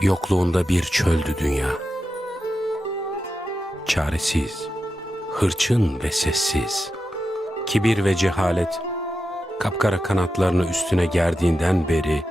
Yokluğunda bir çöldü dünya. Çaresiz, hırçın ve sessiz. Kibir ve cehalet kapkara kanatlarını üstüne gerdiğinden beri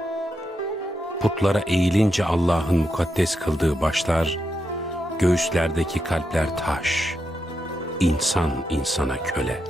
putlara eğilince Allah'ın mukaddes kıldığı başlar, göğüslerdeki kalpler taş, insan insana köle.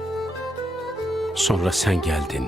Sonra sen geldin.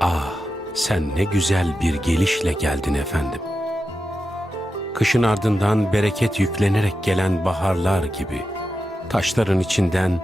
Ah, sen ne güzel bir gelişle geldin efendim. Kışın ardından bereket yüklenerek gelen baharlar gibi, taşların içinden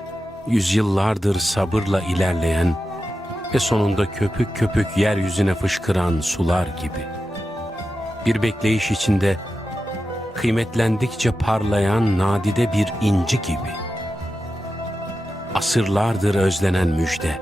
yüzyıllardır sabırla ilerleyen ve sonunda köpük köpük yeryüzüne fışkıran sular gibi. Bir bekleyiş içinde kıymetlendikçe parlayan nadide bir inci gibi. Asırlardır özlenen müjde,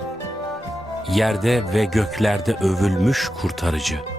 yerde ve göklerde övülmüş kurtarıcı,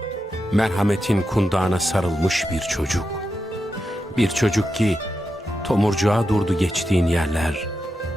merhametin kundağına sarılmış bir çocuk. Bir çocuk ki tomurcuğa durdu geçtiğin yerler,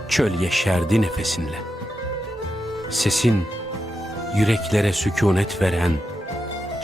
çöl yeşerdi nefesinle. Sesin yüreklere sükunet veren,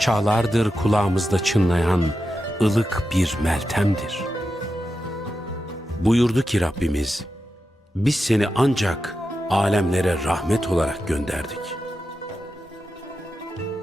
çağlardır kulağımızda çınlayan ılık bir meltemdir. Buyurdu ki Rabbimiz, biz seni ancak alemlere rahmet olarak gönderdik.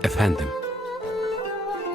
Efendim,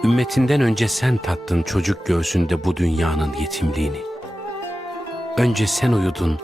ümmetinden önce sen tattın çocuk göğsünde bu dünyanın yetimliğini. Önce sen uyudun,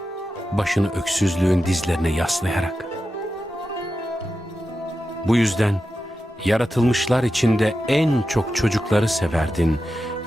başını öksüzlüğün dizlerine yaslayarak. Bu yüzden yaratılmışlar içinde en çok çocukları severdin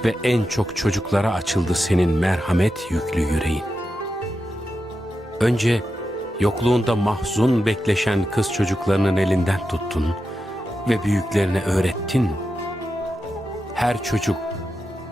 ve en çok çocuklara açıldı senin merhamet yüklü yüreğin. Önce yokluğunda mahzun bekleşen kız çocuklarının elinden tuttun ve büyüklerine öğrettin. Her çocuk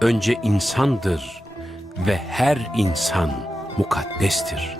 önce insandır ve her insan mukaddestir.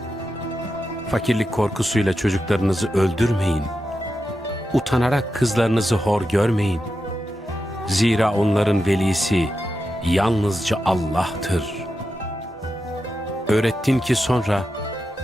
Fakirlik korkusuyla çocuklarınızı öldürmeyin. Utanarak kızlarınızı hor görmeyin. Zira onların velisi yalnızca Allah'tır. Öğrettin ki sonra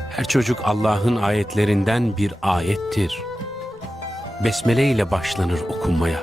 her çocuk Allah'ın ayetlerinden bir ayettir. Besmele ile başlanır okunmaya.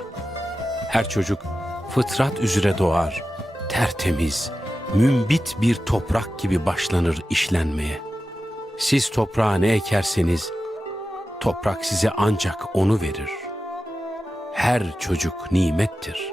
Her çocuk fıtrat üzere doğar, tertemiz, mümbit bir toprak gibi başlanır işlenmeye. Siz toprağa ne ekerseniz, toprak size ancak onu verir. Her çocuk nimettir.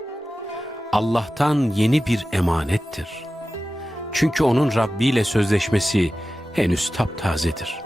Allah'tan yeni bir emanettir. Çünkü onun Rabbi ile sözleşmesi henüz taptazedir.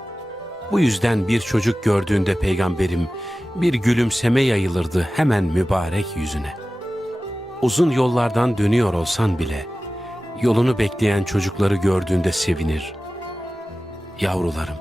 Bu yüzden bir çocuk gördüğünde peygamberim bir gülümseme yayılırdı hemen mübarek yüzüne. Uzun yollardan dönüyor olsan bile yolunu bekleyen çocukları gördüğünde sevinir. Yavrularım,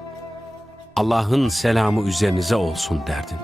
Allah'ın selamı üzerinize olsun derdin.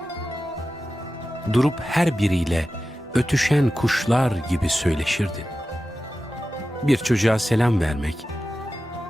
Durup her biriyle ötüşen kuşlar gibi söyleşirdin. Bir çocuğa selam vermek,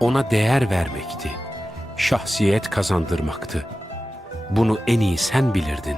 ona değer vermekti, şahsiyet kazandırmaktı. Bunu en iyi sen bilirdin.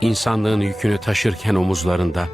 İnsanlığın yükünü taşırken omuzlarında,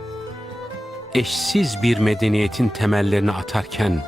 eşsiz bir medeniyetin temellerini atarken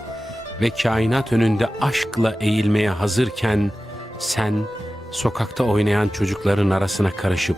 ve kainat önünde aşkla eğilmeye hazırken sen sokakta oynayan çocukların arasına karışıp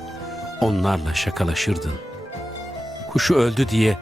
onlarla şakalaşırdın. Kuşu öldü diye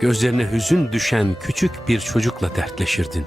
gözlerine hüzün düşen küçük bir çocukla dertleşirdin.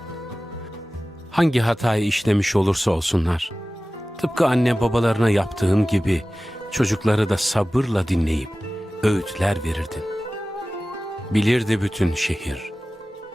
Hangi hatayı işlemiş olursa olsunlar, tıpkı anne babalarına yaptığın gibi çocukları da sabırla dinleyip öğütler verirdin. Bilirdi bütün şehir.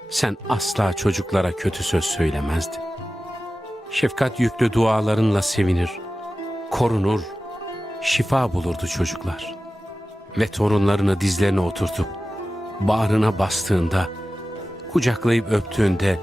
Sen asla çocuklara kötü söz söylemezdin. Şefkat yüklü dualarınla sevinir, korunur, şifa bulurdu çocuklar. Ve torunlarını dizlerine oturtup bağrına bastığında, kucaklayıp öptüğünde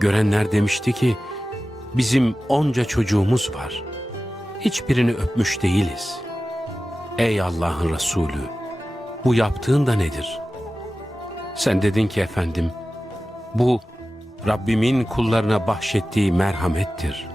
görenler demişti ki bizim onca çocuğumuz var. Hiçbirini öpmüş değiliz. Ey Allah'ın Resulü, bu yaptığın da nedir? Sen dedin ki efendim, bu Rabbimin kullarına bahşettiği merhamettir.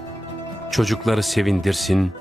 Çocukları sevindirsin,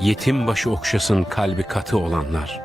yetim başı okşasın kalbi katı olanlar.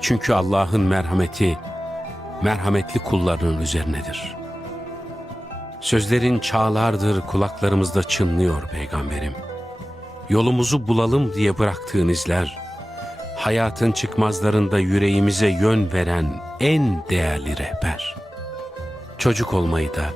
Çünkü Allah'ın merhameti, merhametli kullarının üzerinedir. Sözlerin çağlardır kulaklarımızda çınlıyor peygamberim. Yolumuzu bulalım diye bıraktığın izler, hayatın çıkmazlarında yüreğimize yön veren en değerli rehber. çocuk olmayı da,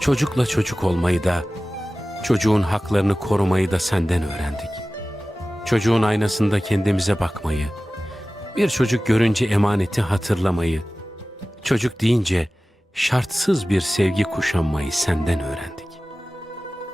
çocukla çocuk olmayı da, çocuğun haklarını korumayı da senden öğrendik. Çocuğun aynasında kendimize bakmayı, bir çocuk görünce emaneti hatırlamayı, çocuk deyince şartsız bir sevgi kuşanmayı senden öğrendik.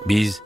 Biz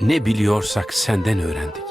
ne biliyorsak senden öğrendik.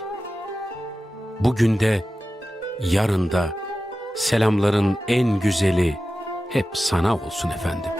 Bugün de, yarın da selamların en güzeli hep sana olsun efendim.